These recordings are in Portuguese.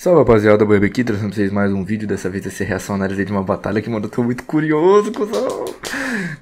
Salve rapaziada, Boeb aqui, trazendo pra vocês mais um vídeo, dessa vez essa reação análise de uma batalha que, mano, eu tô muito curioso, cuzão.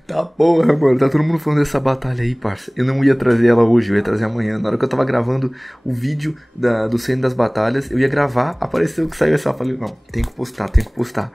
Tá porra, mano, tá todo mundo falando dessa batalha aí, parça. Eu não ia trazer ela hoje, eu ia trazer amanhã. Na hora que eu tava gravando o vídeo da, do centro das batalhas, eu ia gravar, apareceu que saiu essa, eu falei, não, tem que postar, tem que postar.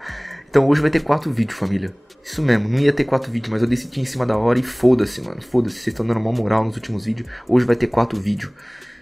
Então hoje vai ter quatro vídeos, família. Isso mesmo, não ia ter quatro vídeos, mas eu decidi em cima da hora e foda-se, mano. Foda-se, vocês estão dando uma moral nos últimos vídeos. Hoje vai ter quatro vídeos.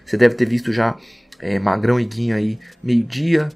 Você deve ter visto já é, Magrão e Guinho aí, meio-dia,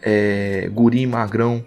é, Guri e Magrão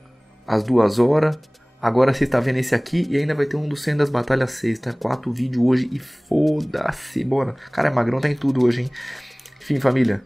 às duas horas. Agora você está vendo esse aqui e ainda vai ter um do Centro das Batalhas 6, tá? Quatro vídeos hoje e foda-se, bora. Cara, Magrão tá em tudo hoje, hein? Enfim, família.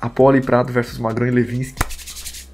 Apolo e Prado versus Magrão e Levinsky.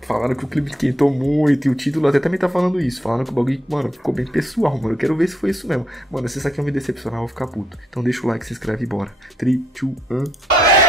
Falaram que o clipe esquentou muito e o título até também tá falando isso. Falando que o bagulho, mano, ficou bem pessoal, mano. Eu quero ver se foi isso mesmo. Mano, se isso aqui eu me decepcionar, eu vou ficar puto. Então deixa o like, se inscreve e bora. 3, 2, 1.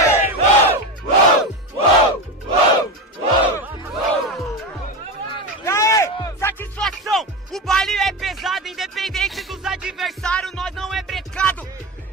Independente dos adversários, nós não é brecado.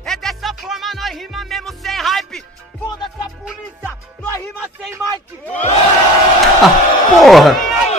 É dessa forma, nós rima mesmo sem hype. Foda-se a polícia, nós rima sem mic. Ah, porra!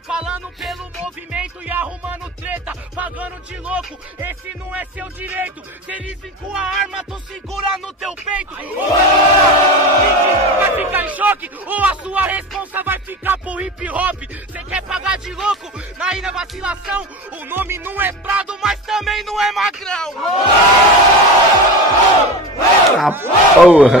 Porra!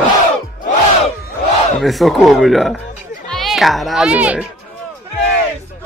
Começou como já? Caralho, velho. 3, 2,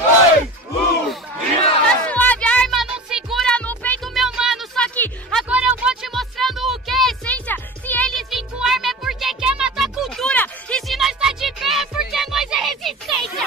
1. Tá suave, a arma não segura no peito, meu mano. Só que agora eu vou te mostrando o que é essência. Se eles vêm com arma é porque quer matar cultura. E se nós tá de pé é porque nós é resistência.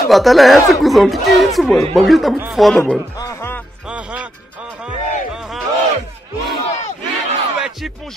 Que batalha é essa, cuzão? Que que é isso, mano? O bagulho tá muito foda, mano.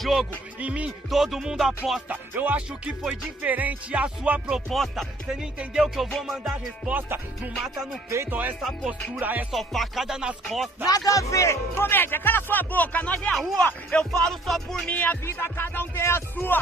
Jogo, em mim todo mundo aposta. Eu acho que foi diferente a sua proposta. Cê não entendeu que eu vou mandar resposta? Não mata no peito, ó, essa postura é só facada nas costas. Nada a ver, comédia, cala sua boca, nós é a rua. Eu falo só por minha vida, cada um tem a sua.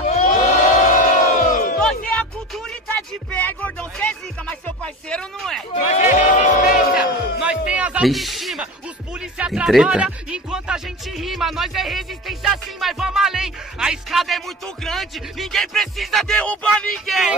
Nós é a cultura e tá de pé, gordão, cê é zica, mas seu parceiro não é. Nós é resistência, nós tem as autoestima. Os polícia trabalha enquanto a gente rima. Nós é resistência sim, mas vamos além. A escada é muito grande, ninguém precisa derrubar ninguém.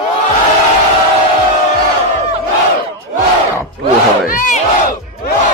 Ah, porra, velho.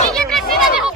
Ninguém precisa derrubar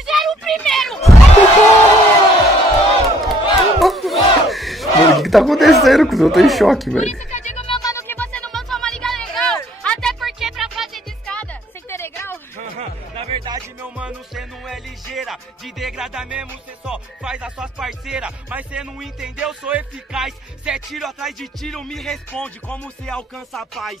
que que tá acontecendo, cuzão? Eu tô em choque, Por velho. isso que eu digo, meu mano, que você não lançou uma liga legal. Até porque pra fazer de escada, sem ter degrau. Na verdade, meu mano, cê não é ligeira. De degradar mesmo, cê só faz as suas parceiras. Mas cê não entendeu, sou eficaz. Cê é tiro atrás de tiro, me responde como cê alcança a paz.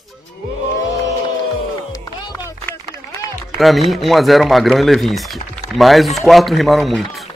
Pra mim, 1x0 Magrão e Levinsky. Mas os quatro rimaram muito.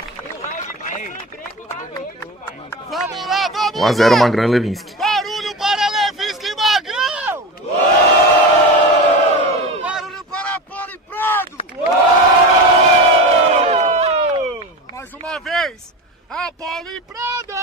Vamos lá, vamos 1x0 Magrão e Levinsky. Barulho para Levinsky Magrão! Barulho para Polo e Prado! Mais uma vez, Apolo e Prado!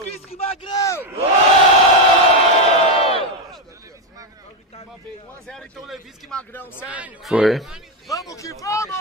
Levinsky Magrão! 1x0 então Levinsky Magrão, certo? Foi. Vamos que vamos!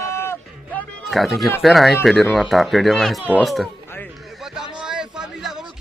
Os caras têm que recuperar, hein? Perderam na, tá, perderam na resposta.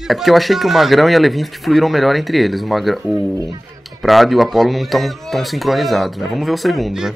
É porque eu achei que o Magrão e a Levinsky fluíram melhor entre eles. O, Magra... o Prado e o Apolo não estão tão sincronizados, né? Vamos ver o segundo, né?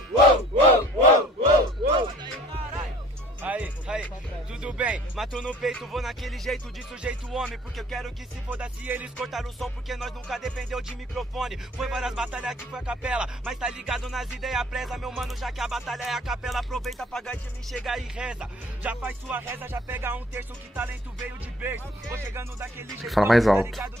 Eles cortaram o som, porque nós nunca dependeu de microfone. Foi várias batalhas que foi a capela, mas tá ligado nas ideias presa, meu mano, já que a batalha é a capela, aproveita, paga de mim, chega e reza. Já faz sua reza, já pega um terço, que talento veio de berço. Vou chegando daquele jeito, Fala mais tá alto. ligado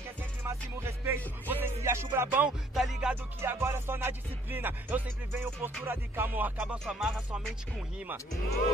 respeito. Você se acha o brabão, tá ligado que agora é só na disciplina. Eu sempre venho postura de calmo, acaba sua marra somente com rima.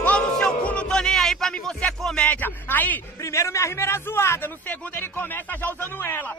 Pau no seu cu, não tô nem aí, pra mim você é comédia. Aí, primeiro minha rima era zoada, no segundo ele começa já usando ela.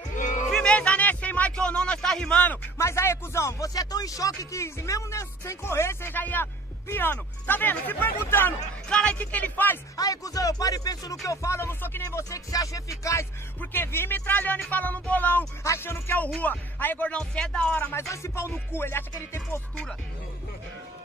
Firmeza, né? Sem mic ou não, nós tá rimando. Mas aí, cuzão, você é tão em choque que mesmo né, sem correr, você já ia piano. Tá vendo? Se perguntando, cara, o que, que ele faz? Aí, cuzão, eu paro e penso no que eu falo, eu não sou que nem você que se acha eficaz. Porque vim metralhando e falando bolão, achando que é o rua. Aí, gordão, você é da hora, mas olha esse pau no cu, ele acha que ele tem postura.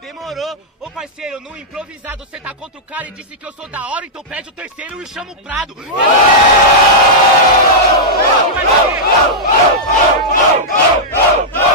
Demorou, ô parceiro, no improvisado você tá contra o cara e disse que eu sou da hora, então pede o terceiro e chama o Prado.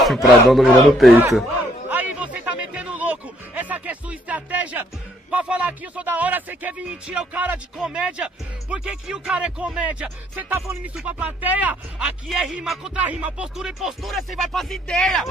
O Pradão dominando o peito. Falar que eu sou da hora, você quer vir e tirar o cara de comédia? Por que, que o cara é comédia? Você tá falando isso pra plateia? Aqui é rima contra rima, postura e postura, você vai pras ideias.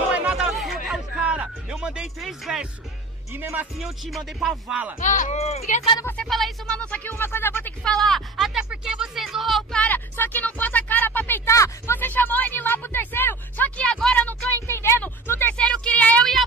Não é nada contra o cara, eu mandei três versos. E mesmo assim eu te mandei pra vala. Ah, engraçado você falar isso, mano, só que uma coisa eu vou ter que falar. Até porque você zoou o cara, só que não bota a cara pra peitar. Você chamou ele lá pro terceiro, só que agora eu não tô entendendo. No terceiro queria eu e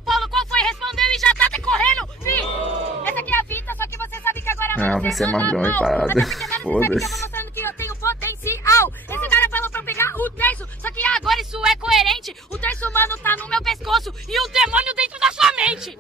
Respondeu e já tá correndo. Fi, essa aqui é a fita, só que você sabe que agora Ah, vai ser magrão e você eu Foda-se. vou mostrando que eu tenho potencial. Esse cara falou pra eu pegar o terço, só que agora isso é coerente. O terço humano tá no meu pescoço e o demônio dentro da sua mente.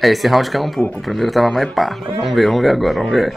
É, esse round caiu um pouco. O primeiro tava mais pá. Mas Vamos ver, vamos ver agora, vamos ver.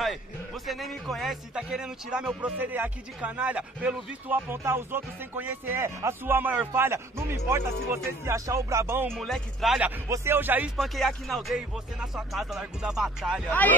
Canalha. Pelo visto, apontar os outros sem conhecer é a sua maior falha. Não me importa se você se achar o brabão, o moleque tralha. Você eu já espanquei aqui na aldeia e você na sua casa largo da batalha. Aí!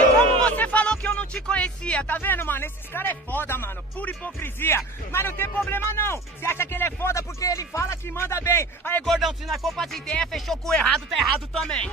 E como você falou que eu não te conhecia, tá vendo, mano? Esses caras é foda, mano. Pura hipocrisia. Mas não tem problema, não. Você acha que ele é foda porque ele fala que manda bem. Aí, gordão, se nós for pras ideias, fechou com o errado, tá errado também.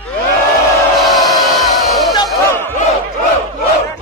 Então,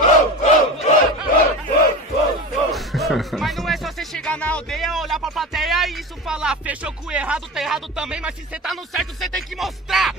na aldeia, olhar pra plateia e isso falar. Fechou com o errado, tá errado também, mas se você tá no certo, você tem que mostrar.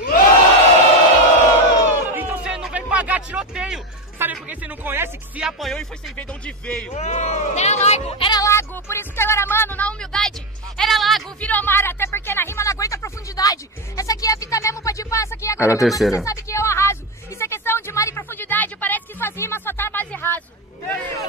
Então você não vem pagar tiroteio. Sabe por que você não conhece? Que se apanhou e foi sem ver de onde veio. Era lago, era lago, por isso que agora, mano, na humildade. Era lago, virou mar, até porque na rima não aguenta profundidade. Essa aqui é a fita mesmo, pode passar aqui agora. Era a terceira. Você sabe que eu arraso. Isso é questão de mar e profundidade, parece que suas rimas só tá base raso.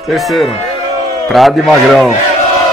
Terceiro. Prado e Magrão.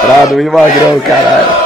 Prado e Magrão, caralho.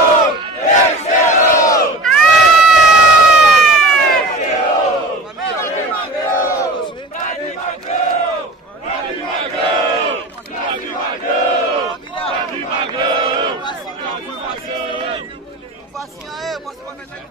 Facinha aí, mostra pra nós aí.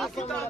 Aqui também,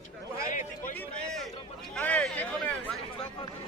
Tá, tá o grau, cuzão.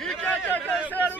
E quem é terceiro?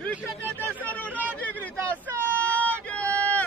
E quem é terceiro round grita sangue!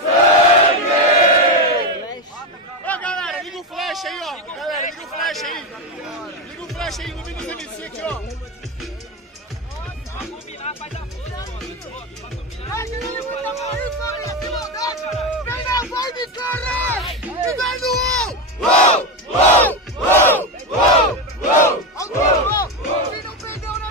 Sangue! Ó, galera, liga o flash aí, ó. Galera, liga o flash aí. Liga o flash aí, ilumina os MC aqui, ó. Vem na vibe, cara! E vem no UOL! UOL!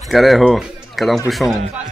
Os caras errou. Cada um puxou um.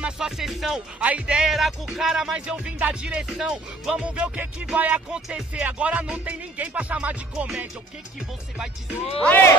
Na sua sessão. A ideia era com o cara, mas eu vim da direção. Vamos ver o que que vai acontecer. Agora não tem ninguém pra chamar de comédia. O que que você vai dizer? Aê!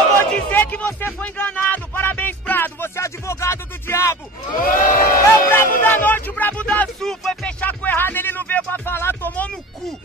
Eu vou dizer que você foi enganado. Parabéns, Prado. Você é advogado do diabo. É o brabo da norte, o brabo da sul. Foi fechar com errado, ele não veio pra falar, tomou no cu.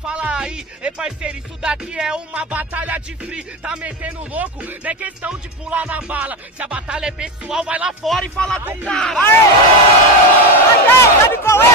Fala aí, ei parceiro, isso daqui é uma batalha de free. Tá metendo louco? Não é questão de pular na bala. Se a batalha é pessoal, vai lá fora e fala com o cara. Aê, sabe qual é?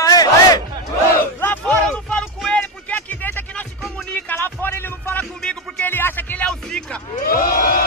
Aê, aê. Lá fora eu não falo com ele, porque aqui dentro é que nós se comunica. Lá fora ele não fala comigo porque ele acha que ele é o Zica.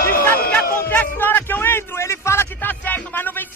E sabe o que acontece na hora que eu entro? Ele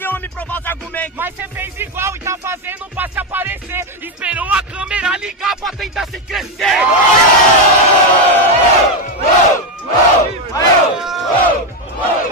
ser homem provar os argumentos. Mas você fez igual e tá fazendo pra se aparecer. Esperou a câmera ligar pra tentar se crescer.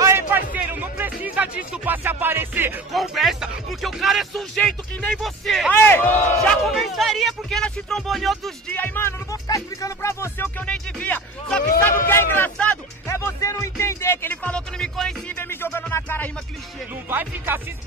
Aí, parceiro, não precisa disso pra se aparecer. Conversa,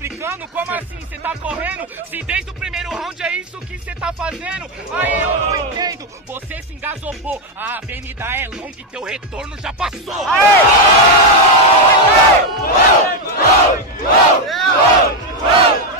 explicando? Como assim? Você tá correndo? Se desde o primeiro round é isso que você tá fazendo? Aí eu não entendo. Você se engasopou. A avenida é longa e teu retorno já passou.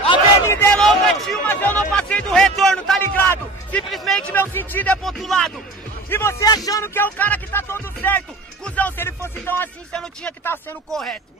A avenida é longa, tio, mas eu não passei do retorno, tá ligado? Simplesmente meu sentido é pro outro lado. E você achando que é o cara que tá todo certo. Cusão, se ele fosse tão assim, você não tinha que estar sendo correto.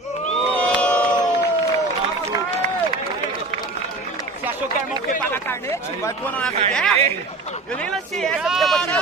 Você achou que era irmão que pagar carnete? Vai pôr na minha ideia? Eu nem lancei essa porque eu vou tirar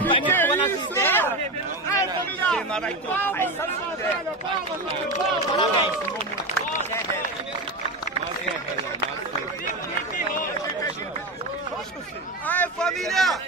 Vai me pôr nas ideias? Ai, família! Vai trocar essa. Aí, família!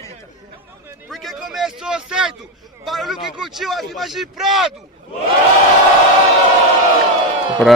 Porque começou certo! Barulho que curtiu as rimas de Prado! Prado. Barulho para Magrão! Não, não, da hora. Aí, é brabo. Da hora, mão. Você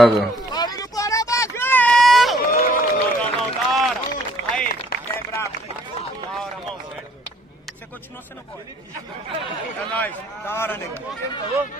continua sendo. É nóis. Da hora, nego. Boy,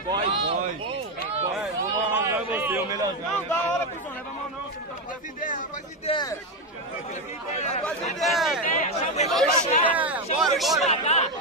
boy. Boy, vou arranjar você, o melhorzão. Não, da hora, cuzão. Leva a mão não. Você não tá ideia, faz ideia! Faz ideia! Bora, bora!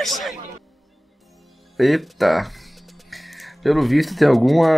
Oxi! Eita. Pelo visto tem alguma,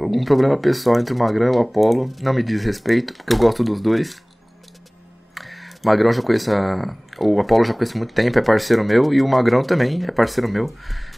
algum problema pessoal entre o Magrão e o Apollo. Não me diz respeito, porque eu gosto dos dois. O Magrão já conheço há- O Apollo já conheço há muito tempo, é parceiro meu. E o Magrão também é parceiro meu.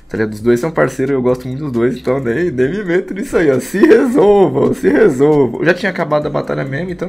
Tá ligado? Os dois são parceiros eu gosto muito dos dois. Então nem, nem me meto nisso aí, ó. Se resolvam, se resolvam. Já tinha acabado a batalha mesmo, então.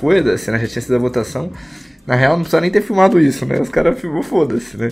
Foda-se, né? Já tinha sido a votação. Na real, não precisa nem ter filmado isso, né? Os caras filmou, foda-se, né?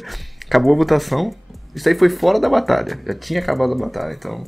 Acabou a votação. Isso aí foi fora da batalha. Já tinha acabado a batalha, então.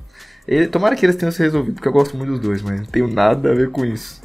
Ele, tomara que eles tenham se resolvido, porque eu gosto muito dos dois, mas não tenho nada a ver com isso.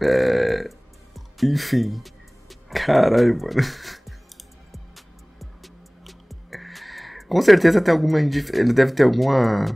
É. Enfim. Caralho, mano. Com certeza tem alguma. indif- Ele deve ter alguma.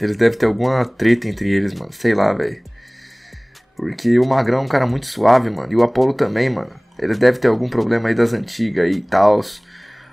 Eles devem ter alguma treta entre eles, mano. Sei lá, velho. Porque o Magrão é um cara muito suave, mano. E o Apollo também, mano. Ele deve ter algum problema aí das antigas e tal.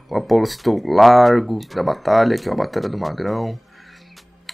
O Apollo citou Largo da Batalha, que é a Batalha do Magrão.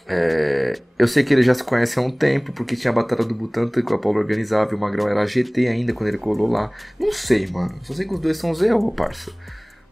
É, eu sei que eles já se conhecem há um tempo, porque tinha a Batalha do Butanta que o Apollo organizava e o Magrão era GT ainda quando ele colou lá. Não sei, mano. Só sei que os dois são ZO, parça.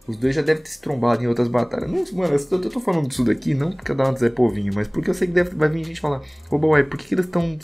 Os dois já devem ter se trombado em outras batalhas. Não, mano, eu eu tô falando disso daqui, não porque eu dar uma Zé Povinho, mas porque eu sei que deve, vai vir gente falar, ô boy, por que, que eles estão.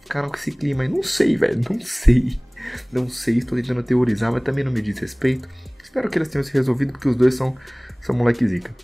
ficaram com esse clima aí? Não sei, velho, não sei. Não sei, estou tentando teorizar, mas também não me diz respeito. Espero que eles tenham se resolvido, porque os dois são, são moleque zica.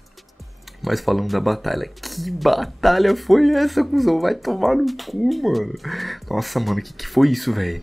Mas falando da batalha, que batalha foi essa, cuzão? Vai tomar no cu, mano. Nossa, mano, que que foi isso, velho?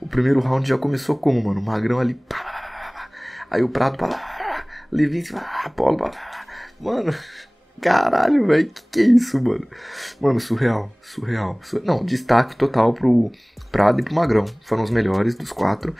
O primeiro round já começou como, mano? O Magrão ali, pá, pá, pá, aí o Prado, pá, pá, pá, Apolo, pá. Mano, caralho, velho, que que é isso, mano? Mano, surreal, surreal. Sur- Não, destaque total pro Prado e pro Magrão. Foram os melhores dos quatro.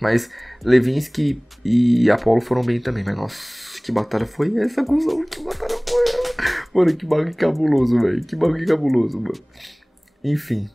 Mas Levinsky e Apollo foram bem também. Mas nossa, que batalha foi essa, cuzão? Que batalha foi essa? Mano, que bagulho cabuloso, velho. Que bagulho cabuloso, mano. Enfim.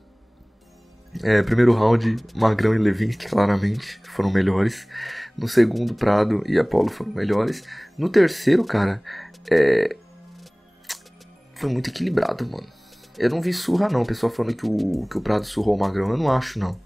É, primeiro round, Magrão e Levinsky, claramente, foram melhores. No segundo, Prado e Apollo foram melhores. No terceiro, cara, é... foi muito equilibrado, mano. Eu não vi surra, não. O pessoal falando que o, que o Prado surrou o Magrão. Eu não acho, não.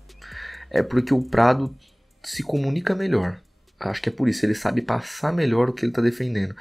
É porque o Prado se comunica melhor. Acho que é por isso. Ele sabe passar melhor o que ele tá defendendo.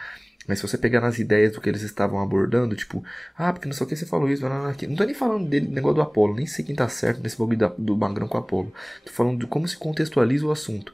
Mas se você pegar nas ideias do que eles estavam abordando, tipo, ah, porque não sei o que você falou isso, não, não, tô nem falando dele, negócio do Apolo, nem sei quem tá certo nesse bagulho do Magrão com o Apolo. Tô falando de como se contextualiza o assunto.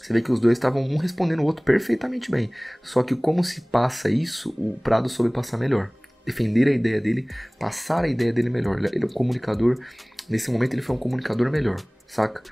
Você vê que os dois estavam um respondendo o outro perfeitamente bem. Só que como se passa isso, o Prado soube passar melhor. Defender a ideia dele, passar a ideia dele melhor. Ele é um comunicador. Nesse momento ele foi um comunicador melhor, saca?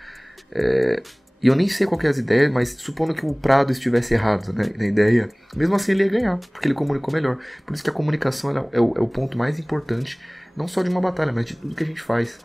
É, e eu nem sei qual é as ideias, mas supondo que o Prado estivesse errado né, na ideia, mesmo assim ele ia ganhar, porque ele comunicou melhor. Por isso que a comunicação é, o, é o ponto mais importante, não só de uma batalha, mas de tudo que a gente faz.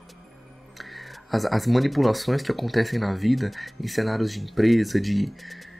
As, as manipulações que acontecem na vida, em cenários de empresa, de,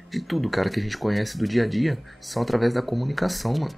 de tudo, cara, que a gente conhece do dia a dia, são através da comunicação, mano.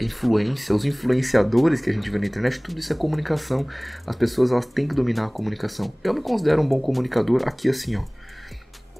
A influência, os influenciadores que a gente vê na internet, tudo isso é comunicação. As pessoas elas têm que dominar a comunicação. Eu me considero um bom comunicador aqui assim, ó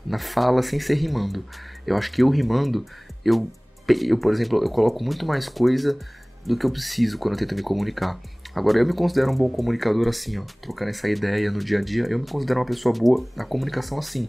na fala sem ser rimando. Eu acho que eu rimando, eu, eu por exemplo, eu coloco muito mais coisa do que eu preciso quando eu tento me comunicar. Agora, eu me considero um bom comunicador assim, ó, trocando essa ideia no dia a dia. Eu me considero uma pessoa boa na comunicação assim.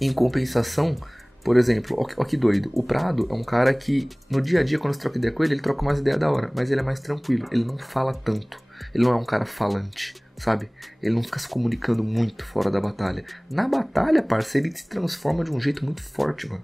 Em compensação, por exemplo, ó, ó que doido, o Prado é um cara que no dia a dia, quando você troca ideia com ele, ele troca umas ideias da hora, mas ele é mais tranquilo, ele não fala tanto, ele não é um cara falante sabe? Ele não fica se comunicando muito fora da batalha. Na batalha, parceiro, ele se transforma de um jeito muito forte, mano.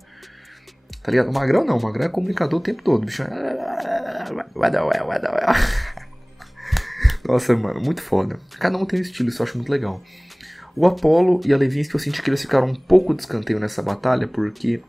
Tá ligado? O Magrão não, o Magrão é comunicador o tempo todo. Bicho. Nossa, mano, muito foda. Cada um tem um estilo, isso eu acho muito legal. O Apollo e a Levinsky eu senti que eles ficaram um pouco de escanteio nessa batalha, porque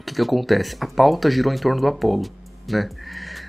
o que, que acontece? A pauta girou em torno do Apollo, né?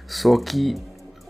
Só que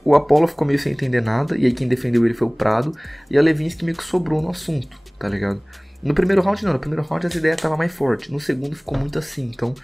o Apollo ficou meio sem entender nada, e aí quem defendeu ele foi o Prado, e a Levinsky meio que sobrou no assunto, tá ligado? No primeiro round não, no primeiro round as ideias estavam mais fortes, no segundo ficou muito assim, então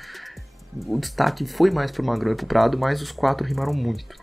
o destaque foi mais pro Magrão e pro Prado, mas os quatro rimaram muito.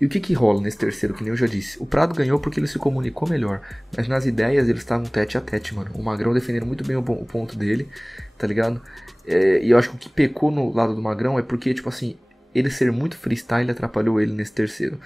E o que que rola nesse terceiro, que nem eu já disse? O Prado ganhou porque ele se comunicou melhor, mas nas ideias eles estavam tete a tete, mano. O Magrão defendendo muito bem o, o ponto dele, tá ligado? É, e eu acho que o que pecou no lado do Magrão é porque, tipo assim, ele ser muito freestyle atrapalhou ele nesse terceiro.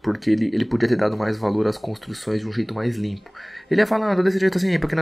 Porque ele, ele podia ter dado mais valor às construções de um jeito mais limpo. Ele ia falando desse jeito assim, porque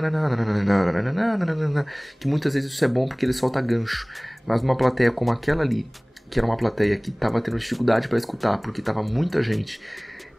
que muitas vezes isso é bom porque ele solta gancho. Mas numa plateia como aquela ali, que era uma plateia que estava tendo dificuldade para escutar, porque tava muita gente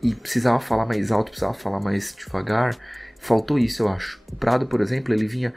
e precisava falar mais alto, precisava falar mais devagar, faltou isso, eu acho. O Prado, por exemplo, ele vinha,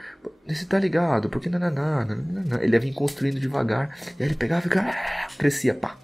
você tá ligado? Porque nananá, nananá. ele ia vir construindo devagar, e aí ele pegava e ah", crescia, pá.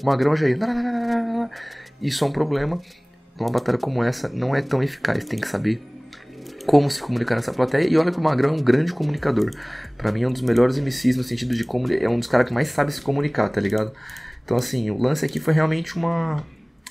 O Magrão já ia, nananá. isso é um problema. Numa batalha como essa, não é tão eficaz, tem que saber como se comunicar nessa plateia. E olha que o Magrão é um grande comunicador. Para mim é um dos melhores MCs no sentido de como é um dos caras que mais sabe se comunicar, tá ligado? Então assim, o lance aqui foi realmente uma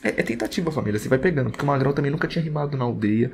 é, é tentativa, família, você vai pegando, porque o Magrão também nunca tinha rimado na aldeia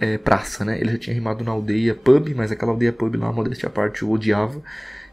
é, praça, né? Ele já tinha rimado na aldeia pub, mas aquela aldeia pub lá, modéstia à parte, eu odiava.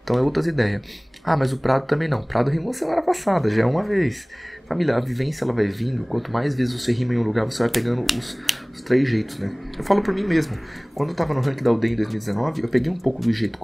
Então é outras ideias. Ah, mas o Prado também não. O Prado rimou semana passada, já é uma vez. A vivência ela vai vindo. Quanto mais vezes você rima em um lugar, você vai pegando os, os três jeitos, né? Eu falo por mim mesmo. Quando eu tava no ranking da aldeia em 2019, eu peguei um pouco do jeito,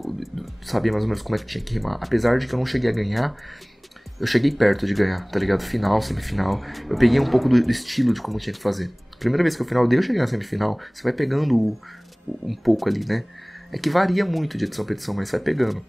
sabia mais ou menos como é que tinha que rimar. Apesar de que eu não cheguei a ganhar, eu cheguei perto de ganhar, tá ligado? Final, semifinal. Eu peguei um pouco do, do estilo de como tinha que fazer. Primeira vez que eu final dei, eu cheguei na semifinal. Você vai pegando o, o, um pouco ali, né? É que varia muito de edição para edição, mas você vai pegando.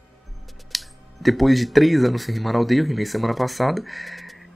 Depois de três anos sem rimar na aldeia, eu rimei semana passada.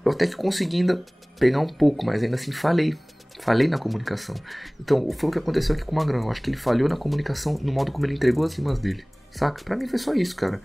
Eu até que consegui ainda pegar um pouco, mas ainda assim falei. Falei na comunicação. Então, foi o que aconteceu aqui com o Magrão. Eu acho que ele falhou na comunicação no modo como ele entregou as rimas dele. Saca? Pra mim foi só isso, cara.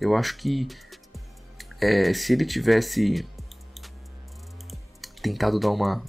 Eu acho que é, se ele tivesse tentado dar uma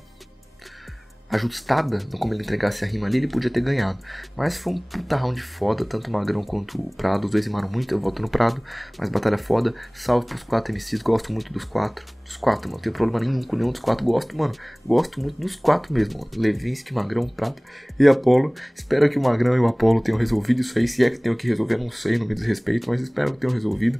ajustada no como ele entregasse a rima ali, ele podia ter ganhado. Mas foi um puta round foda, tanto o Magrão quanto o Prado, os dois rimaram muito, eu voto no Prado, mas batalha foda. Salve pros quatro MCs, gosto muito dos quatro. Dos quatro, mano, não tenho problema nenhum com nenhum dos quatro, gosto, mano, gosto muito dos quatro mesmo. Levinsky, Magrão, Prado e Apolo. Espero que o Magrão e o Apolo tenham resolvido isso aí, se é que tenham que resolver, não sei, não me desrespeito, mas espero que tenham resolvido.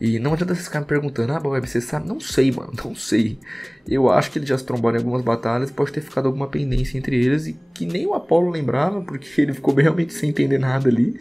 E não adianta vocês ficarem perguntando, ah, Web, você sabe? Não sei, mano, não sei. Eu acho que eles já se trombaram em algumas batalhas, pode ter ficado alguma pendência entre eles, e que nem o Apollo lembrava, porque ele ficou realmente sem entender nada ali.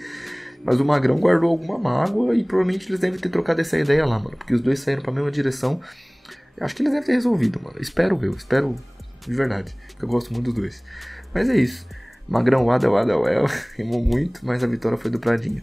Mas o Magrão guardou alguma mágoa e provavelmente eles devem ter trocado essa ideia lá, mano. Porque os dois saíram pra mesma direção. Acho que eles devem ter resolvido, mano. Espero eu, espero de verdade. Porque eu gosto muito dos dois. Mas é isso. Magrão, Wada, Wada, Well. Rimou muito, mas a vitória foi do Pradinho.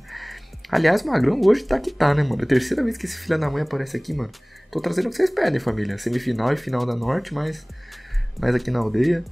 Aliás, Magrão hoje tá que tá, né, mano? É a terceira vez que esse filho da mãe aparece aqui, mano. Tô trazendo o que vocês pedem, família. Semifinal e final da Norte, mas, mas aqui na aldeia,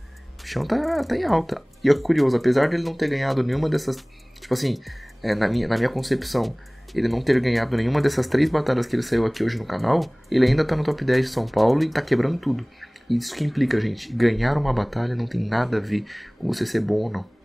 o chão tá, tá em alta. E é curioso, apesar dele não ter ganhado nenhuma dessas. Tipo assim, é, na, minha, na minha concepção, ele não ter ganhado nenhuma dessas três batalhas que ele saiu aqui hoje no canal, ele ainda tá no top 10 de São Paulo e tá quebrando tudo. E isso que implica, gente, ganhar uma batalha não tem nada a ver com você ser bom ou não.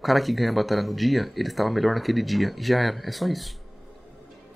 O cara que ganha a batalha no dia, ele estava melhor naquele dia. E já era. É só isso.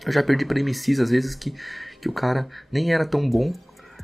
Eu já perdi pra MCs às vezes que, que o cara nem era tão bom,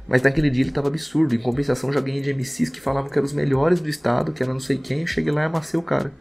mas naquele dia ele estava absurdo. Em compensação, já ganhei de MCs que falavam que eram os melhores do estado, que era não sei quem, eu cheguei lá e amassei o cara.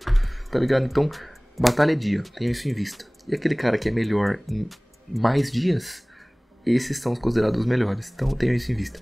Tá ligado? Então, batalha é dia, tenha isso em vista. E aquele cara que é melhor em mais dias, esses são os considerados os melhores. Então, tenha isso em vista.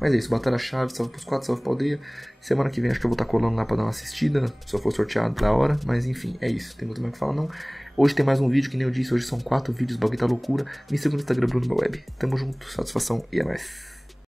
Mas é isso, batalha chave, salve pros quatro, salve pra aldeia. Semana que vem acho que eu vou estar tá colando lá pra dar uma assistida, se eu for sorteado da hora. Mas enfim, é isso. Tem muito mais que falar não. Hoje tem mais um vídeo, que nem eu disse, hoje são quatro vídeos, bagulho tá loucura. Me siga no Instagram, Bruno Web. Tamo junto, satisfação e é nóis.